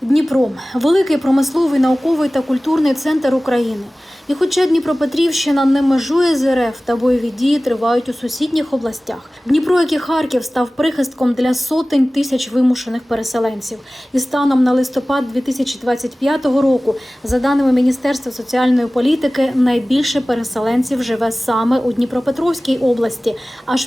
Дніпро великий промисловий, науковий та культурний центр України. І хоча Дніпропетрівщина не межує з РФ та бойові дії тривають у сусідніх областях. Дніпро, як і Харків, став прихистком для сотень тисяч вимушених переселенців. І станом на листопад 2025 року, за даними Міністерства соціальної політики, найбільше переселенців живе саме у Дніпропетровській області аж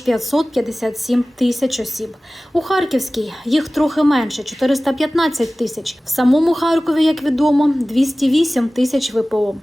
557 тисяч осіб. У Харківській їх трохи менше 415 тисяч. В самому Харкові, як відомо, 208 тисяч ВПО.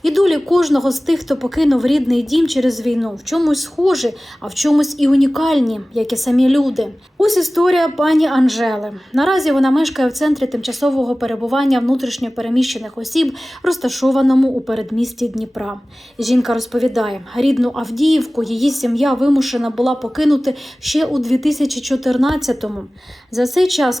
І долі кожного з тих, хто покинув рідний дім через війну, в чомусь схожі, а в чомусь і унікальні, як і самі люди. Ось історія пані Анжели. Наразі вона мешкає в центрі тимчасового перебування внутрішньо переміщених осіб, розташованому у передмісті Дніпра. Жінка розповідає, рідну Авдіївку її сім'я вимушена була покинути ще у 2014-му. За цей час,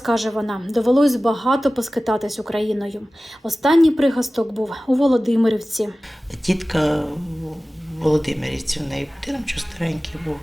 каже вона, довелось багато поскитатись Україною. Останній пригасток був у Володимирівці. Тітка в Володимирівці, в неї будинок що старенький був.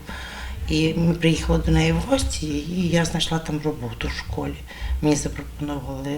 І ми приїхали до неї в гості, і я знайшла там роботу в школі. Мені запропонували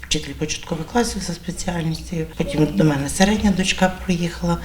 вчитель початкових класів за спеціальністю. Потім до мене середня дочка приїхала,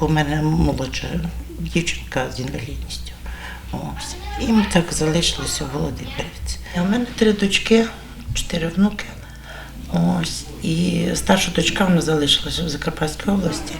бо в мене молодша дівчинка з інвалідністю. Ось. І ми так залишилися в Володимирівці. У мене три дочки, чотири внуки. Ось. І старша дочка вона залишилася в Закарпатській області.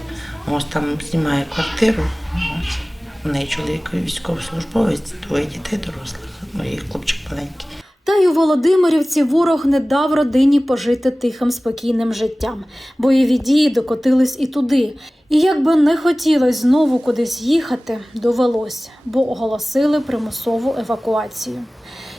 Ось там знімає квартиру. Ось. У неї чоловік військовослужбовець, двоє дітей дорослих, ну і хлопчик маленький. Та й у Володимирівці ворог не дав родині пожити тихим спокійним життям. Бойові дії докотились і туди. І як би не хотілося знову кудись їхати, довелось, бо оголосили примусову евакуацію.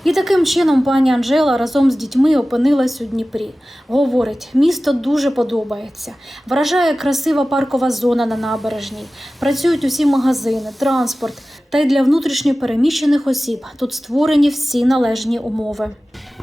І таким чином пані Анжела разом з дітьми опинилась у Дніпрі. Говорить, місто дуже подобається. Вражає красива паркова зона на набережній. Працюють усі магазини, транспорт. Та й для внутрішньо переміщених осіб тут створені всі належні умови.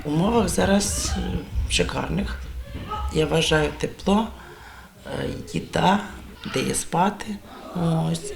Умовах зараз е, шикарних. Я вважаю тепло, е, їда, де є спати. Ось.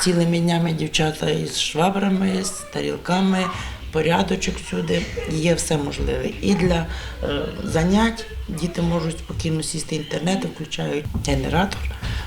Цілими днями дівчата із швабрами, з тарілками, порядочок всюди. Є все можливе. І для е, занять діти можуть спокійно сісти інтернет, включають генератор.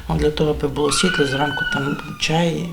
От для того, аби було світло, зранку там чай,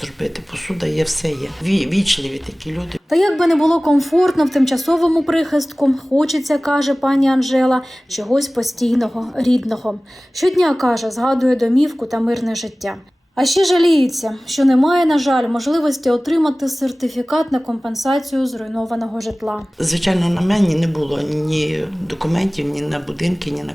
зробити посуда, є все є. Ві- Вічливі такі люди. Та як би не було комфортно в тимчасовому прихистку, хочеться, каже пані Анжела, чогось постійного, рідного. Щодня каже, згадує домівку та мирне життя. А ще жаліється, що немає, на жаль, можливості отримати сертифікат на компенсацію зруйнованого житла. Звичайно, на мені не було ні документів, ні на будинки, ні на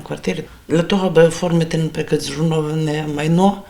квартири. Для того, аби оформити, наприклад, зруйноване майно,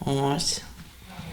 ось.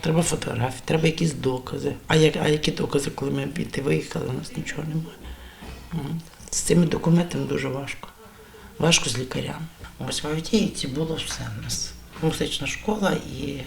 Треба фотографії, треба якісь докази. А, як, а які докази, коли ми піти виїхали, у нас нічого немає. З цими документами дуже важко. Важко з лікарями. Ось в Авдіївці було все в нас. Музична школа і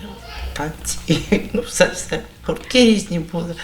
танці, і, ну все, все. Гуртки різні були.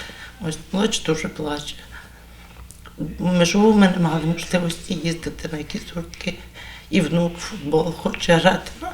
Ось плач дуже плаче. Межу ми не мали можливості їздити на якісь гуртки. І внук футбол хоче грати. Ну,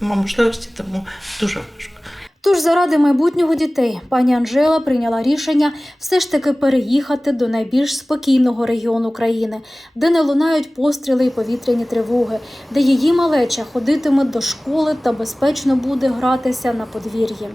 нема можливості, тому дуже важко. Тож заради майбутнього дітей пані Анжела прийняла рішення все ж таки переїхати до найбільш спокійного регіону країни, де не лунають постріли і повітряні тривоги, де її малеча ходитиме до школи та безпечно буде гратися на подвір'ї.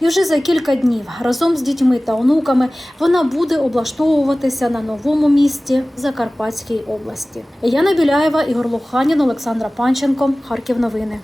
І вже за кілька днів разом з дітьми та онуками вона буде облаштовуватися на новому місті Закарпатській області. Яна Біляєва, Ігор Луханін, Олександра Панченко, Харків. Новини.